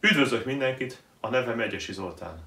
Üdvözlök mindenkit, a nevem Megyesi Zoltán.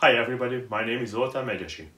Hi everybody, my name is Zoltán Megyesi.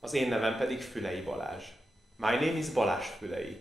Az én nevem pedig Fülei Balázs. My name is Balázs Fülei.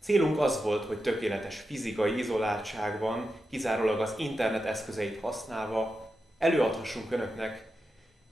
Célunk az volt, hogy tökéletes fizikai izoláltságban, kizárólag az internet eszközeit használva előadhassunk Önöknek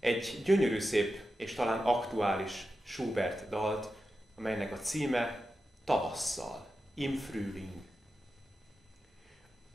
egy gyönyörű szép és talán aktuális Schubert dalt, amelynek a címe Tavasszal, Im Frühling.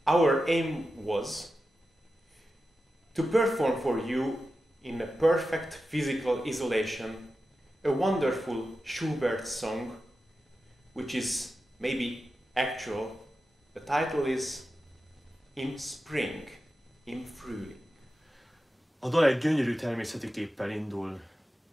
Our aim was to perform for you in a perfect physical isolation a wonderful Schubert song, which is maybe actual. The title is In Spring, in Frühling. A dal egy gyönyörű természeti képpel indul,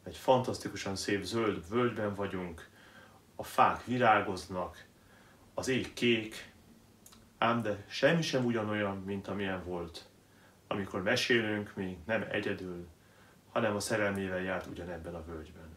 egy fantasztikusan szép zöld völgyben vagyunk, a fák virágoznak, az ég kék, ám de semmi sem ugyanolyan, mint amilyen volt, amikor mesélünk, még nem egyedül, hanem a szerelmével járt ugyanebben a völgyben.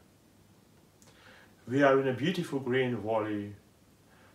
We are in a beautiful green valley.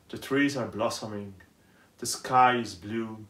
The trees are blossoming. The sky is blue.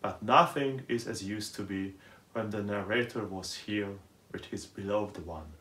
But nothing is as used to be when the narrator was here with his beloved one.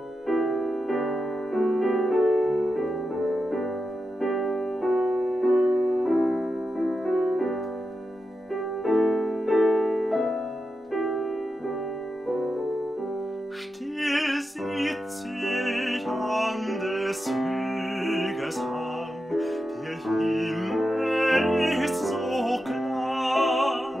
ist so klar,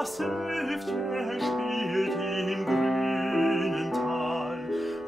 das Lüftchen spielt im grünen Tal,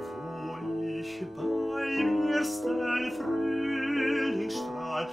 wo ich beim ersten Frühlingsstrahl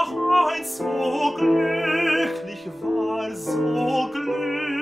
ach, einst so glücklich war, so glücklich,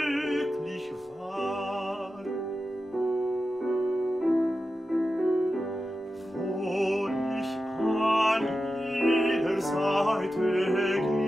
Seite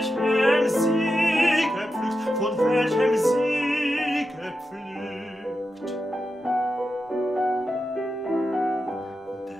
welchem sie gepflückt, von welchem sie gepflückt.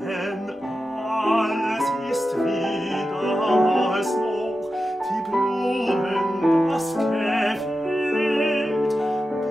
Denn alles ist wie damals noch, die Blumen, das Gefild,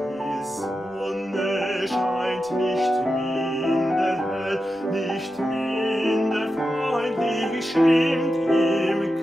die Sonne scheint nicht minder hell, nicht minder freundlich stimmt im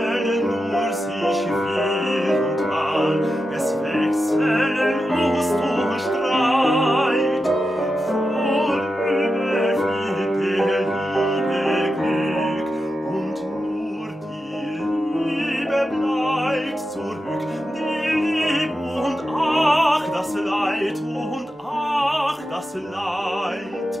Liebe bleibt zurück, die Lieb und ach, das Leid, und ach, das Leid.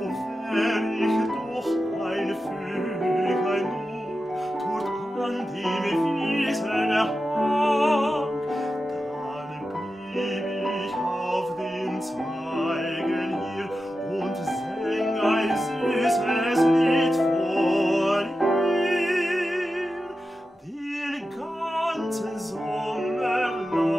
Oh, Ferry,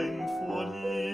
For vor.